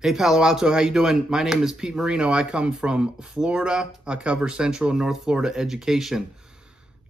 Hey Palo Alto, how you doing? My name is Pete Marino. I come from Florida. I cover Central and North Florida education.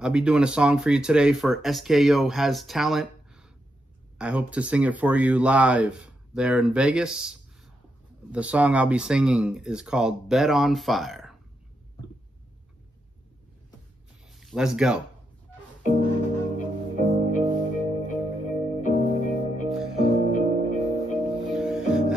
I'll be doing a song for you today for SKO Has Talent. I hope to sing it for you live there in Vegas. The song I'll be singing is called Bed on Fire. Let's go.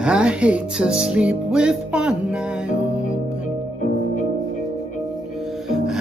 I hate to sleep with one eye open.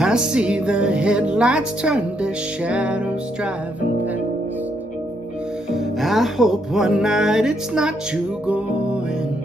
I see the headlights turn to shadows driving past. I hope one night it's not you going.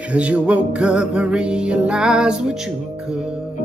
Cause you woke up and realized what you could.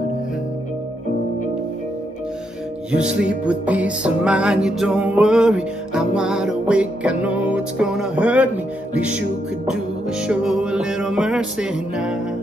You sleep with peace of mind, you don't worry. I'm wide awake, I know it's gonna hurt me. Least you could do is show a little mercy now.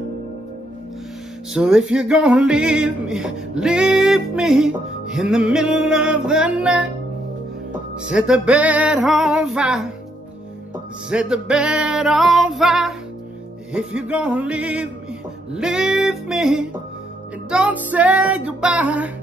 So if you're gonna leave me, leave me in the middle of the night. Set the bed on fire. Set the bed on fire. If you're gonna leave me, leave me. And don't say goodbye.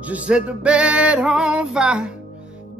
Just set the bed on fire.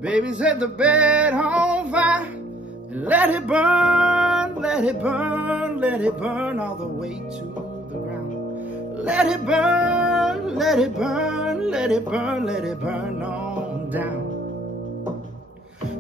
Baby, set the bed on fire. And let it burn, let it burn, let it burn all the way to the ground. Let it burn, let it burn, let it burn, let it burn on down.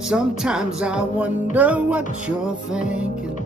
Sometimes I wonder what you're thinking.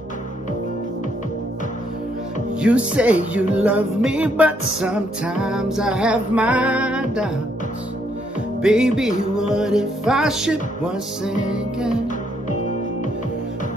You say you love me, but sometimes I have my doubts. Baby, what if our ship was sinking?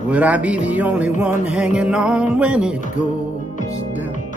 Would I be the only one hanging on when it goes down?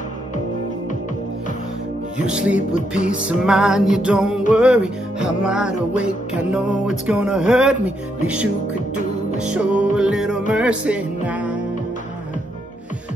You sleep with peace of mind, you don't worry. I'm wide awake, I know it's gonna hurt me. Least you could do is show a little mercy now.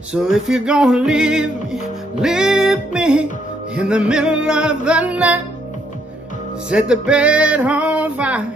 So if you're gonna leave me, leave me in the middle of the night. Set the bed on fire.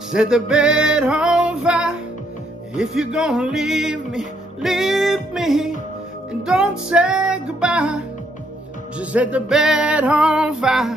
Set the bed on fire. If you're gonna leave me, leave me. And don't say goodbye. Just set the bed on fire.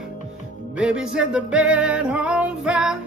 Baby, set the bed on fire.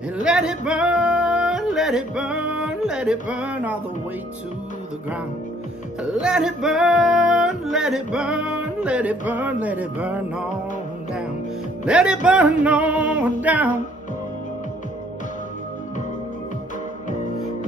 And let it burn, let it burn, let it burn all the way to the ground. Let it burn, let it burn, let it burn, let it burn on down. Let it burn on down.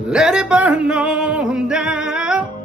Let it burn on down.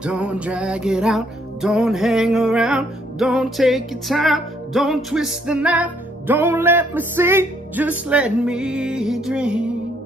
Don't drag it out, don't hang around, don't take your time, don't twist the knife, don't let me see, just let me dream.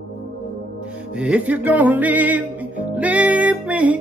If you're gonna leave me, leave me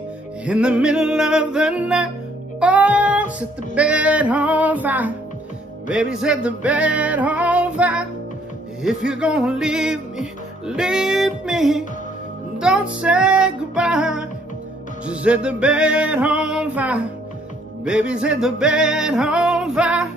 in the middle of the night. Oh, set the bed on fire. Baby, set the bed on fire. If you're gonna leave me, leave me. Don't say goodbye. Just set the bed on fire. Baby, set the bed on fire.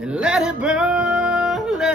And let it burn,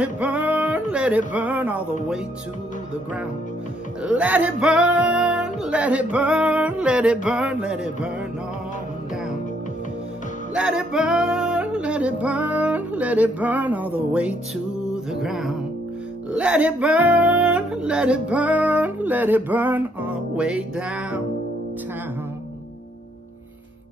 let it burn, let it burn all the way to the ground. Let it burn, let it burn, let it burn, let it burn on down. Let it burn, let it burn, let it burn all the way to the ground. Let it burn, let it burn, let it burn all the way downtown.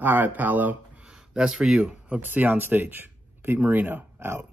All right, Palo, That's for you. Hope to see you on stage. Pete Marino, out.